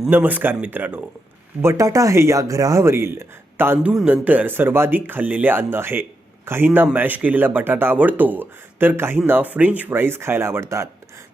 नमस्कार मित्रांनो. बटाटा हे या ग्रहावरील तांदूळ नंतर सर्वाधिक खाल्लेले अन्न आहे. काहींना मॅश केलेला बटाटा आवडतो तर काहींना फ्रेंच फ्राईज खायला आवडतात.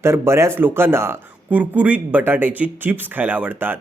तर बऱ्याच लोकांना कुरकुरीत बटाट्याचे चिप्स खायला आवडतात.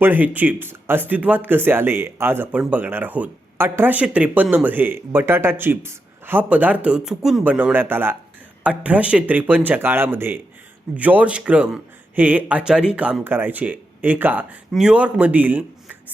पण हे चिप्स अस्तित्वात कसे आले आज आपण बघणार आहोत. अठराशे त्रेपन्नमध्ये बटाटा चिप्स हा पदार्थ चुकून बनवण्यात आला. अठराशे त्रेपन्नच्या काळामध्ये जॉर्ज क्रम हे आचारी काम करायचे. एका न्यूयॉर्कमधील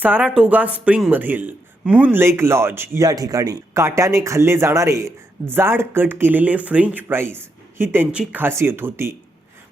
साराटोगा स्प्रिंगमधील मून लेक लॉज या ठिकाणी काट्याने खाल्ले जाणारे जाड कट केलेले फ्रेंच फ्राईज ही त्यांची खासियत होती.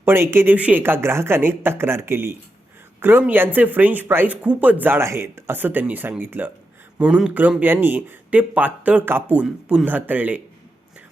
पण एके दिवशी एका ग्राहकाने तक्रार केली. क्रम यांचे फ्रेंच फ्राईज खूपच जाड आहेत असं त्यांनी सांगितलं. म्हणून क्रम्प यांनी ते पातळ कापून पुन्हा तळले.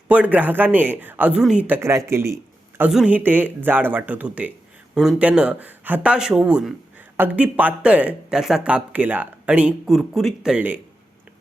पण ग्राहकाने अजूनही तक्रार केली. अजूनही ते जाड वाटत होते. म्हणून त्यानं हताश होऊन अगदी पातळ त्याचा काप केला आणि कुरकुरीत तळले.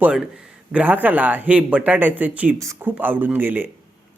पण ग्राहकाला हे बटाट्याचे चिप्स खूप आवडून गेले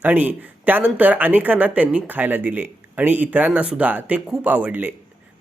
आणि त्यानंतर अनेकांना त्यांनी खायला दिले आणि इतरांनासुद्धा ते खूप आवडले.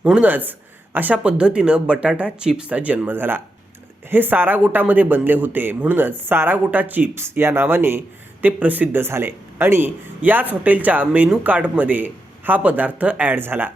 म्हणूनच अशा पद्धतीनं बटाटा चिप्सचा जन्म झाला. हे सारागोटामध्ये बनले होते म्हणूनच सारागोटा चिप्स या नावाने ते प्रसिद्ध झाले आणि याच हॉटेलच्या मेनू कार्डमध्ये हा पदार्थ ॲड झाला.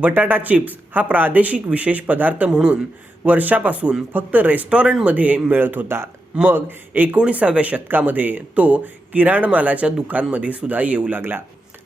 बटाटा चिप्स हा प्रादेशिक विशेष पदार्थ म्हणून वर्षापासून फक्त रेस्टॉरंटमध्ये मिळत होता. मग एकोणीसाव्या शतकामध्ये तो किराणमालाच्या दुकानमध्ये सुद्धा येऊ लागला.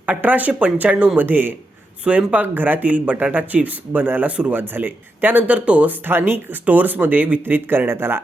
अठराशे पंच्याण्णवमध्ये स्वयंपाकघरातील बटाटा चिप्स बनायला सुरुवात झाले. त्यानंतर तो स्थानिक स्टोअर्समध्ये वितरित करण्यात आला.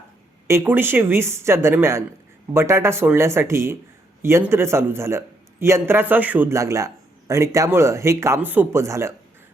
एकोणीसशे वीसच्या दरम्यान बटाटा सोडण्यासाठी यंत्र चालू झालं. यंत्राचा शोध लागला आणि त्यामुळं हे काम सोपं झालं.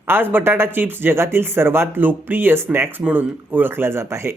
आज बटाटा चिप्स जगातील सर्वात लोकप्रिय स्नॅक्स म्हणून ओळखला जात आहे.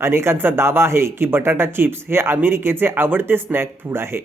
अनेकांचा दावा आहे की बटाटा चिप्स हे अमेरिकेचे आवडते स्नॅक फूड आहे.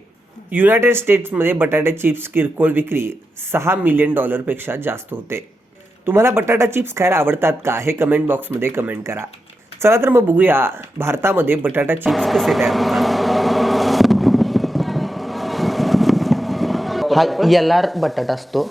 युनायटेड स्टेट्समध्ये बटाटा चिप्स किरकोळ विक्री सहा मिलियन डॉलरपेक्षा जास्त होते. तुम्हाला बटाटा चिप्स खायला आवडतात का हे कमेंट बॉक्समध्ये कमेंट करा. चला तर मग बघूया भारतामध्ये बटाटा चिप्स कसे तयार होतात. हा यलार बटाटा असतो.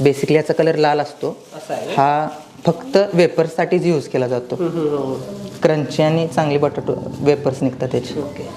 बेसिकली याचा कलर लाल असतो. हा फक्त वेपर्ससाठीच यूज केला जातो. क्रंची आणि चांगली बटाटो वेपर्स निघतात त्याचे. ओके.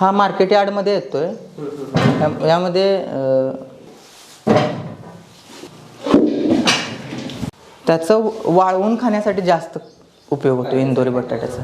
हा? मार्केट यार्डमध्ये येतोय. यामध्ये त्याचं वाळवून खाण्यासाठी जास्त उपयोग होतो इंदोरी बटाट्याचा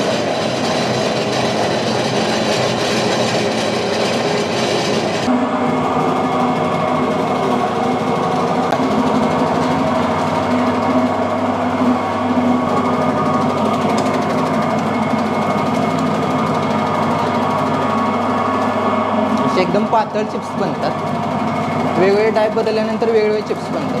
एकदम पातळ चिप्स बनतात. वेगवेगळे टाईप बदलल्यानंतर वेगवेगळे चिप्स बनतात.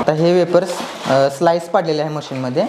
आता हे वेपर्स स्लाइस पाडलेले आहे मशीनमध्ये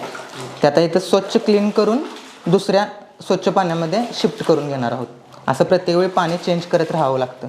ते आता इथं स्वच्छ क्लीन करून दुसऱ्या स्वच्छ पाण्यामध्ये शिफ्ट करून घेणार आहोत. असं प्रत्येक वेळी पाणी चेंज करत राहावं लागतं.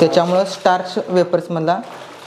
त्याच्यामुळं स्टार्च वेपर्समधला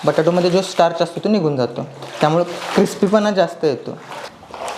बटाटोमध्ये जो स्टार्च असतो तो निघून जातो. त्यामुळं क्रिस्पीपणा जास्त येतो.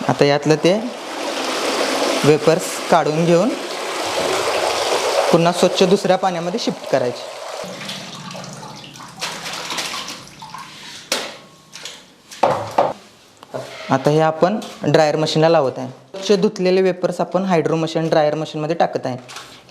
आता यातलं ते वेपर्स काढून घेऊन पुन्हा स्वच्छ दुसऱ्या पाण्यामध्ये शिफ्ट करायचे. आता हे आपण ड्रायर मशीनला लावत आहे. स्वच्छ धुतलेले वेपर्स आपण हायड्रो मशीन ड्रायर मशीनमध्ये टाकत आहे.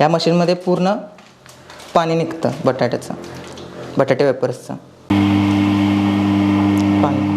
या मशीनमध्ये पूर्ण पाणी निघतं बटाट्याचं बटाटे वेपर्सचं पाणी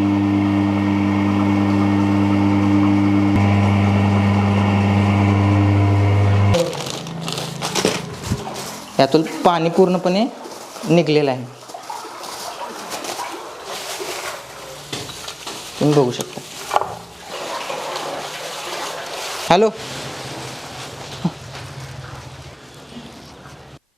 यातून पाणी पूर्णपणे निघलेलं आहे. तुम्ही बघू शकता. हॅलो?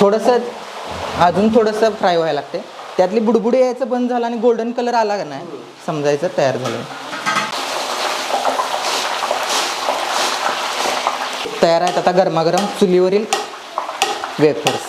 थोडंसं अजून थोडंसं फ्राय व्हायला लागते त्यातली बुडबुडी यायचं बंद झालं आणि गोल्डन कलर आला का नाही? समजायचं तयार झालं. तयार आहेत. आता गरमागरम चुलीवरील वेफर्स